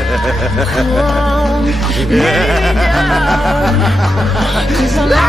Come lay down, cause I'm